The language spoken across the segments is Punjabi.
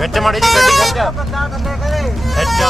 ਵਿੱਚ ਮਾੜੀ ਜੀ ਗੱਡੀ ਖਿੱਚ ਬੰਦਾ ਥੱਲੇ ਕਰੇ ਇੱਧਰ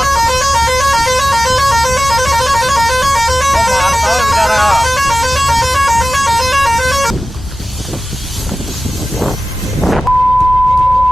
ਉਹ ਮਾਰਤਾ ਓਏ ਵਿਚਾਰਾ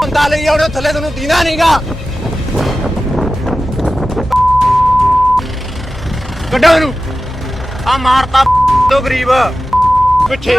ਬੰਦਾ ਲਈ ਆਉਣੇ ਥੱਲੇ ਤੈਨੂੰ ਦੀਨਾ ਨਹੀਂਗਾ। ਕੱਢੋ ਇਹਨੂੰ। ਆ ਮਾਰਤਾ ਦੋ ਗਰੀਬ। ਪਿੱਛੇ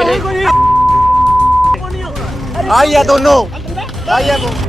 ਆਈ ਆ ਦੋਨੋਂ।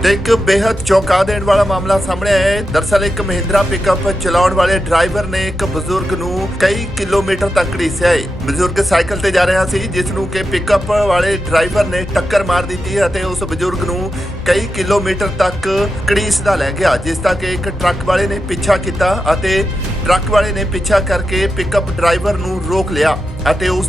ਤੇ ਇੱਕ ਬੇहद ਚੌਕਾ ਦੇਣ ਵਾਲਾ ਮਾਮਲਾ ਸਾਹਮਣੇ ਆਇਆ ਹੈ। ਦਰਸਲ ਇੱਕ ਮਹਿੰਦਰਾ ਪਿਕਅਪ ਚਲਾਉਣ ਵਾਲੇ ਡਰਾਈਵਰ ਨੇ ਇੱਕ ਬਜ਼ੁਰਗ ਨੂੰ ਕਈ ਕਿਲੋਮੀਟਰ ਤੱਕ ਘੜੀਸਿਆ ਹੈ। ਬਜ਼ੁਰਗ ਸਾਈਕਲ ਤੇ ਜਾ ਰਿਹਾ ਸੀ, ਜਿਸ ਨੂੰ ਕਿ ਪਿਕਅਪ ਵਾਲੇ ਡਰਾਈਵਰ ਨੇ ਟੱਕਰ ਮਾਰ ਦਿੱਤੀ ਅਤੇ ਉਸ ਬਜ਼ੁਰਗ ਨੂੰ ਕਈ ਕਿਲੋਮੀਟਰ ਤੱਕ ਘੜੀਸਦਾ ਲੈ ਗਿਆ, ਜਿਸ ਦਾ ਕਿ ਇੱਕ ਟਰੱਕ ਵਾਲੇ ਨੇ ਪਿੱਛਾ ਕੀਤਾ ਅਤੇ ਟਰੱਕ ਵਾਲੇ ਨੇ ਪਿੱਛਾ ਕਰਕੇ ਪਿਕਅਪ ਡਰਾਈਵਰ ਨੂੰ ਰੋਕ ਲਿਆ। ਅਤੇ ਉਸ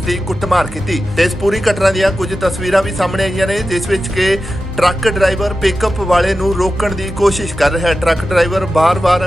ਦੀ ਕੁੱਟਮਾਰ ਕੀਤੀ। ਤੇ ਇਸ ਪੂਰੀ ਘਟਨਾ ਦੀਆਂ ਕੁਝ ਤਸਵੀਰਾਂ ਵੀ ਸਾਹਮਣੇ ਆਈਆਂ ਨੇ, ਜਿਸ ਵਿੱਚ ਕਿ ਟਰੱਕ ਡਰਾਈਵਰ ਪਿਕਅਪ ਵਾਲੇ ਨੂੰ ਰੋਕਣ ਦੀ ਕੋਸ਼ਿਸ਼ ਕਰ ਰਿਹਾ ਹੈ। ਟਰੱਕ ਡਰਾਈਵਰ ਬਾਰ-ਬਾਰ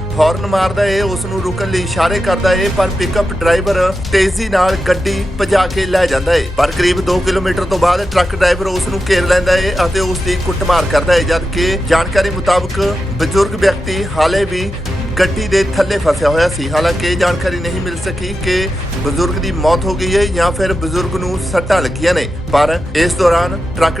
ਹਾਰਨ ਮਾਰਦਾ ਏ, ਉਸ ਨੂੰ ਰੁਕਣ ਲਈ ਇਸ਼ਾਰੇ ਕਰਦਾ ਏ, ਪਰ ਪਿਕਅਪ ਡਰਾਈਵਰ ਤੇਜ਼ੀ ਨਾਲ ਗੱਡੀ ਭਜਾ ਕੇ ਲੈ ਜਾਂਦਾ ਏ। ਪਰ ਕਰੀਬ 2 ਕਿਲੋਮੀਟਰ ਤੋਂ ਬਾਅਦ ਟਰੱਕ ਡਰਾਈਵਰ ਉਸ ਨੂੰ ਘੇਰ ਲੈਂਦਾ ਏ ਅਤੇ ਉਸ ਦੀ ਕੁੱਟਮਾਰ ਕਰਦਾ ਏ, ਜਦਕਿ ਜਾਣਕਾਰੀ ਮੁਤਾਬਕ ਬਜ਼ੁਰਗ ਵਿਅਕਤੀ ਹਾਲੇ ਵੀ ਗੱਡੀ ਦੇ ਥੱਲੇ ਫਸਿਆ ਹੋਇਆ ਸੀ। ਹਾਲਾਂਕਿ ਇਹ ਜਾਣਕਾਰੀ ਨਹੀਂ ਮਿਲ ਸਕੀ ਕਿ ਬਜ਼ੁਰਗ ਦੀ ਮੌਤ ਹੋ ਗਈ ਹੈ ਜਾਂ ਫਿਰ ਬਜ਼ੁਰਗ ਨੂੰ ਸੱਟਾਂ ਲੱਗੀਆਂ ਨੇ। ਪਰ ਇਸ ਦੌਰਾਨ ਟਰੱਕ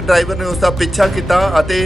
ਡਰਾਈਵਰ ਨੇ ਉਸ ਦਾ ਪਿੱਛਾ ਕੀਤਾ ਅਤੇ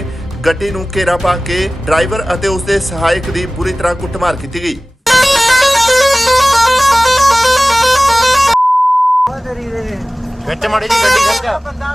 ਗੱਡੀ ਨੂੰ ਘੇਰਾ ਪਾ ਕੇ ਡਰਾਈਵਰ ਅਤੇ ਉਸ ਦੇ ਸਹਾਇਕ ਦੀ ਬੁਰੀ ਤਰ੍ਹਾਂ ਕੁੱਟਮਾਰ ਕੀਤੀ ਗਈ। ਓਏ ਤੇਰੀ ਦੇ ਵਿੱਚ ਮਾੜੀ ਜੀ ਗੱਡੀ ਖਿੱਚ। ਬੰਦਾ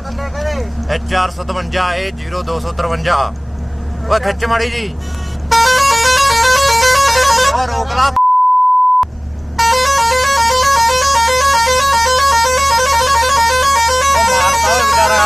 457 ਏ 0253 ਓਏ ਖਿੱਚ ਮਾੜੀ ਜੀ ਓ ਰੋਕ ਲਾ ਓ ਮਾਰਤਾ ਓਏ ਵਿਚਾਰਾ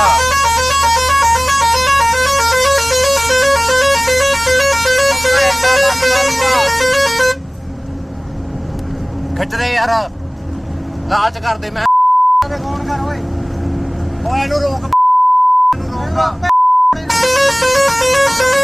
ਦੇ ਯਾਰ। ਲਾਲਚ ਕਰਦੇ ਮੈਂ ਤੇ ਫੋਨ ਕਰ ਓਏ। ਓਏ ਇਹਨੂੰ ਰੋਕ। ਇਹਨੂੰ ਰੋਕ।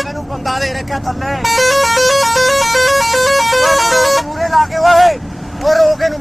ਮੈਨੂੰ ਬੰਦਾ ਦੇ ਰੱਖਿਆ ਥੱਲੇ। ਓਏ ਮੂਰੇ ਲਾ ਕੇ ਓਏ। ਓ ਰੋਕ ਇਹਨੂੰ।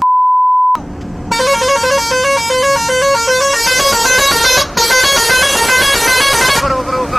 ਰੋਕ ਰੋਕ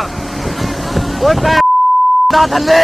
ਓਏ ਪੈ ਦਾ ਥੱਲੇ।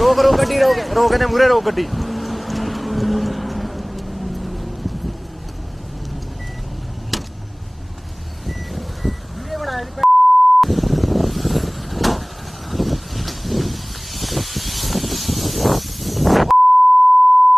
ਰੋਕ ਰੋਕ ਗੱਡੀ ਰੋਕ। ਰੋਕ ਇਹਨੇ ਮੂਰੇ ਰੋਕ ਗੱਡੀ।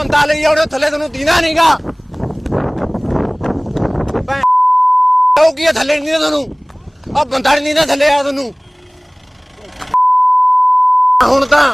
ਬੰਦਾ ਲਈ ਆਉਣੇ ਥੱਲੇ ਤੁਹਾਨੂੰ ਦੀਨਾ ਨਹੀਂਗਾ। ਉਹ ਕੀ ਆ, ਥੱਲੇ ਨਹੀਂ ਤੁਹਾਨੂੰ ਆ ਬੰਦਾ ਨਹੀਂ ਨਾ ਥੱਲੇ ਆ ਤੁਹਾਨੂੰ ਹੁਣ ਤਾਂ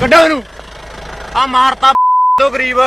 ਕੱਢੋ ਇਹਨੂੰ। ਆ ਮਾਰਤਾ ਦੋ ਗਰੀਬ।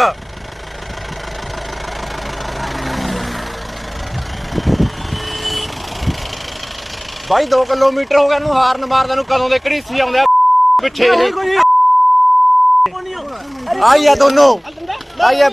ਬਾਈ 2 ਕਿਲੋਮੀਟਰ ਹੋ ਗਿਆ ਨੂੰ ਹਾਰਨ ਮਾਰਦਾ ਨੂੰ ਕਦੋਂ ਦੇ ਘੜੀਸੀ ਆਉਂਦੇ ਆ। ਪਿੱਛੇ ਇਹ ਆਈ ਆ ਦੋਨੋਂ। ਆਈ ਆ।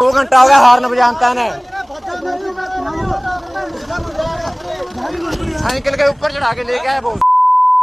ਦੋ ਘੰਟਾ ਹੋ ਗਿਆ ਹਾਰਨ ਵਜਾਨਤਾ ਨੇ। साइकिल के ऊपर चढ़ा के लेके आए वो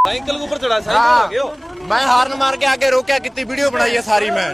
साइकिल के ऊपर चढ़ा साइकिल हो मैं हार्न मार के आगे रोके कितनी वीडियो बनाई है सारी मैं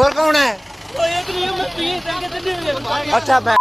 और कौन है अच्छा मैं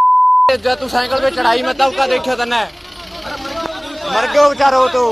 जब तू साइकिल पे चढ़ाई मत का देखो तने मर गए बेचारो तो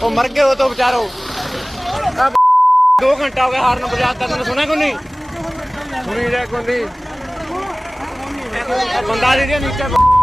वो मर गए हो तो बेचारो दो घंटा हो गया हार्न बजाता तुमने सुना को नहीं सुनी रहा को नहीं बंदा नीचे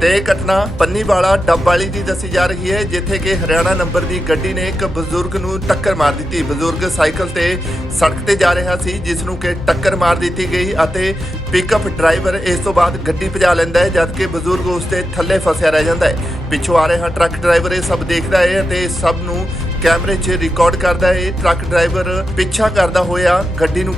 ਤੇ ਇਹ ਘਟਨਾ ਪੰਨੀਵਾਲਾ ਡੱਬ ਵਾਲੀ ਦੀ ਦੱਸੀ ਜਾ ਰਹੀ ਹੈ, ਜਿੱਥੇ ਕਿ ਹਰਿਆਣਾ ਨੰਬਰ ਦੀ ਗੱਡੀ ਨੇ ਇੱਕ ਬਜ਼ੁਰਗ ਨੂੰ ਟੱਕਰ ਮਾਰ ਦਿੱਤੀ। ਬਜ਼ੁਰਗ ਸਾਈਕਲ ਤੇ ਸੜਕ ਤੇ ਜਾ ਰਿਹਾ ਸੀ, ਜਿਸ ਨੂੰ ਕਿ ਟੱਕਰ ਮਾਰ ਦਿੱਤੀ ਗਈ ਅਤੇ ਪਿਕਅਪ ਡਰਾਈਵਰ ਇਸ ਤੋਂ ਬਾਅਦ ਗੱਡੀ ਭਜਾ ਲੈਂਦਾ ਹੈ, ਜਦਕਿ ਬਜ਼ੁਰਗ ਉਸ ਦੇ ਥੱਲੇ ਫਸਿਆ ਰਹਿ ਜਾਂਦਾ ਹੈ। ਪਿੱਛੋਂ ਆ ਰਿਹਾ ਟਰੱਕ ਡਰਾਈਵਰ ਇਹ ਸਭ ਦੇਖਦਾ ਹੈ ਅਤੇ ਸਭ ਨੂੰ ਕੈਮਰੇ 'ਚ ਰਿਕਾਰਡ ਕਰਦਾ ਹੈ। ਟਰੱਕ ਡਰਾਈਵਰ ਪਿੱਛਾ ਕਰਦਾ ਹੋਇਆ ਗੱਡੀ ਨੂੰ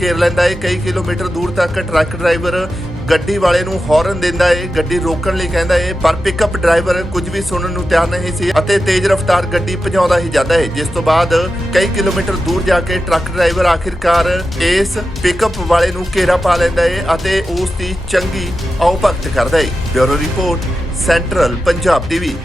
ਘੇਰ ਲੈਂਦਾ ਹੈ। ਕਈ ਕਿਲੋਮੀਟਰ ਦੂਰ ਤੱਕ ਟਰੱਕ ਡਰਾਈਵਰ ਗੱਡੀ ਵਾਲੇ ਨੂੰ ਹਾਰਨ ਦਿੰਦਾ ਏ, ਗੱਡੀ ਰੋਕਣ ਲਈ ਕਹਿੰਦਾ ਏ, ਪਰ ਪਿਕਅਪ ਡਰਾਈਵਰ ਕੁਝ ਵੀ ਸੁਣਨ ਨੂੰ ਤਿਆਰ ਨਹੀਂ ਸੀ ਅਤੇ ਤੇਜ਼ ਰਫ਼ਤਾਰ ਗੱਡੀ ਭਜਾਉਂਦਾ ਹੀ ਜਾਂਦਾ ਏ, ਜਿਸ ਤੋਂ ਬਾਅਦ ਕਈ ਕਿਲੋਮੀਟਰ ਦੂਰ ਜਾ ਕੇ ਟਰੱਕ ਡਰਾਈਵਰ ਆਖਿਰਕਾਰ ਇਸ ਪਿਕਅਪ ਵਾਲੇ ਨੂੰ ਘੇਰਾ ਪਾ ਲੈਂਦਾ ਏ ਅਤੇ ਉਸ ਦੀ ਚੰਗੀ ਆਉ ਭਗਤ ਕਰਦਾ ਏ। Bureau report, Central Punjab TV.